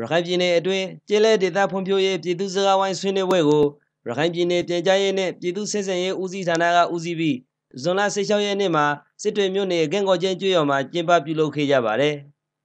ရခိုင်ပြည်နယ်အတွင်းကျေးလက်ဒေသဖွံ့ဖြိုးရေးပြည်သူ့စကားဝိုင်းဆွေးနွေးပွဲကိုရခိုင်ပြည်နယ်ပြည်ကြားရေးနဲ့ပြည်သူ့ဆက်ဆံရေးဦးစီးဌာနကဦးစီးပြီးဇွန်လ16ရက်နေ့မှာစစ်တွေမြို့နယ်ကန့်ကော်ကျင်းကျွော်မှာကျင်းပပြုလုပ်ခဲ့ကြပါတယ်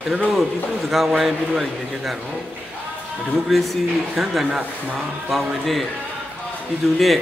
ကျွန်တော်တို့ပြည်သူ့စကားဝိုင်းပြည်သူ့ရည်ရွယ်ချက်ကတော့ဒီမိုကရေစီခန်းကဏ္ဍမှာပါဝင်တဲ့ပြည်သူနဲ့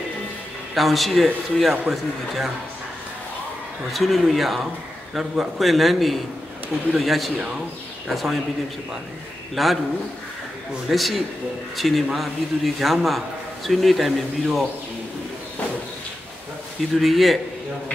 တောင်ရှိတဲ့အစိုးရဖွဲ့စည်းတွေကြားဟိုဆွေးနွေးလို့ရအောင်နောက်တစ်ခုကအခွင့်အလမ်းတွေပို့ပြီးတော့ရရှိအောင် ဒါဆောင်ရွက်ပေးခြင်းဖြစ်ပါတယ်။လားတူဟိုလက်ရှိခြေနေမှာပြည်သူတွေကြားမှာဆွေးနွေးတိုင်ပင်ပြီးတော့ပြည်သူတွေရဲ့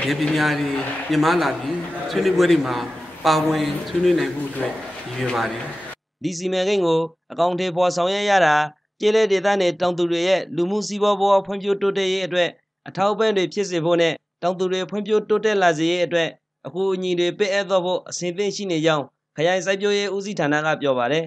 ဉာဏ်ပညာတွေမြင့်မားလာပြီးဆွေးနွေးပွဲတွေမှာပါဝင်ဆွေးနွေးနိုင်ဖို့အတွက်ရည်ရွယ်ပါတယ်။ဒီစီမံကိန်းကိုအကောင့်ထေဖော်ဆောင်ရွက်ရတာကျေးလက်ဒေသနယ်တောင်သူတွေရဲ့လူမှုစီးပွားဘဝဖွံ့ဖြိုးတိုးတက်ရေးအတွက်အထောက်အပံ့တွေဖြစ်စေဖို့နဲ့တောင်သူတွေဖွံ့ဖြိုးတိုးတက်လာစေရေးအတွက်အခုအညီတွေပေးအပ်တော့ဖို့အစဉ်သင့်ရှိနေကြောင်း ခရိုင်စိုက်ပျိုးရေးဦးစီးဌာနကပြောပါတယ်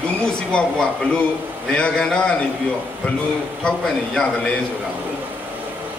လူမှုစီးပွားဘဝဘလို့နေရာကန်တာကနေပြီးတော့ဘလို့ထောက်ပံ့နေရတယ်လဲဆိုတာကို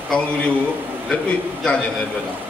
ကောင်းသူတွေကိုလက်တွေ့ပြကျင်တဲ့အတွက်ကြောင့်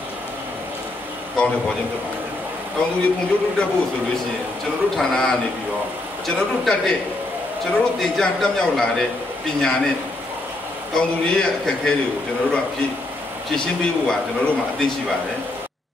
ကောင်းတဲ့ပေါ်ခြင်းဖြစ်ပါတယ်။ကောင်းသူတွေပုံပြတိုးတက်ဖို့ဆိုလို့ရှိရင်ကျွန်တော်တို့ဌာနကနေပြီးတော့ကျွန်တော်တို့တက်တဲ့ကျွန်တော်တို့တင်ကြတက်မြောက်လာတဲ့ပညာနဲ့ကောင်းသူတွေရဲ့အခက်အခဲတွေကိုကျွန်တော်တို့ကဖြည့်ဖြည့်ရှင်းပေးဖို့ကကျွန်တော်တို့မှာအသိရှိပါတယ်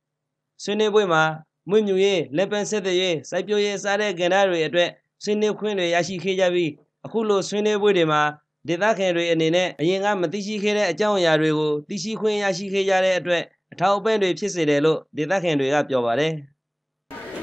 ။ဆွေးနွေးပွဲမှာ မွေးမြူရေးလက်ပံဆက်သွယ်ရေးစိုက်ပျိုးရေးစားတဲ့ကဏ္ဍတွေအတွက်ဆွေးနွေးခွင့်တွေရရှိခဲ့ကြပြီးအခုလိုဆွေးနွေးပွဲတွေမှာဒေသခံတွေအနေနဲ့အရင်ကမသိရှိခဲ့တဲ့အကြောင်းအရာတွေကိုသိရှိခွင့်ရရှိခဲ့ကြတဲ့အတွက်အထောက်အပံ့တွေဖြစ်စေတယ်လို့ဒေသခံတွေကပြောပါတယ်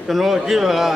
ကျွန်တော်ကြည့်ရတာ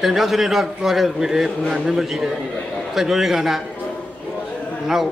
တင်ပြဆွေးနွေးတော့သွားတဲ့ဝေတွေခုနမျက်မှောက်ကြည့်တယ်စိုက်ပျိုးရေးကဏ္ဍနောက်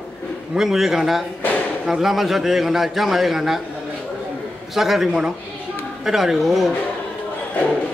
မွေးမြူရေးကဏ္ဍနောက်လမ်းမဆက်တဲ့ကဏ္ဍကျန်းမာရေးကဏ္ဍစက္ကတိမောနော် အဲ့ဒါတွေကို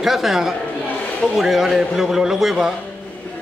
ထက်ဆိုင်ရာပုံကိုယ်တွေကလည်းဘယ်လိုဘယ်လိုလုပ်ပေးပါ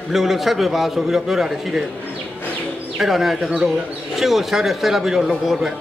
ဘယ်လိုဘယ်လိုဆက်တွေပါဆိုပြီးတော့ပြောတာတွေရှိတယ်အဲ့ဒါနဲ့ကျွန်တော်တို့ရှေ့ကိုဆက်တဲ့ဆက်လက်ပြီးတော့လုပ်ဖို့အတွက်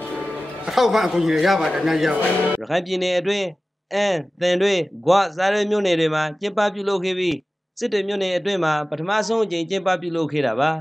အထောက်အပံ့အကူအညီတွေရပါတယ်အများကြီးရပါတယ်ရခိုင်ပြည်နယ်အတွင်းအန်တန်တွေဂွစားရဲမြို့နယ်တွေမှာကျင်းပပြုလုပ်ခဲ့ပြီးစစ်တွေမြို့နယ်အတွင်းမှာပထမဆုံးအကြိမ်ကျင်းပပြုလုပ်ခဲ့တာပါ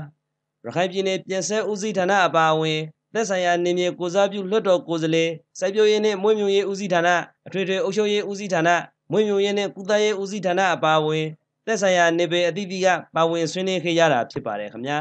ရခိုင်ပြည်နယ်ပြည်ဆက်ဦးစီးဌာနအပါအဝင် သက်ဆိုင်ရာနေမြေကိုစားပြုလွှတ်တော်ကိုယ်စားလှယ်စိုက်ပျိုးရေးနှင့်မွေးမြူရေးဦးစီးဌာနအထွေထွေအုပ်ချုပ်ရေးဦးစီးဌာနမွေးမြူရေးနှင့်ကုသရေးဦးစီးဌာနအပါအဝင်သက်ဆိုင်ရာနေပယ်အသီးသီးကပါဝင်ဆွေးနွေးခဲ့ကြတာဖြစ်ပါတယ်ခင်ဗျာ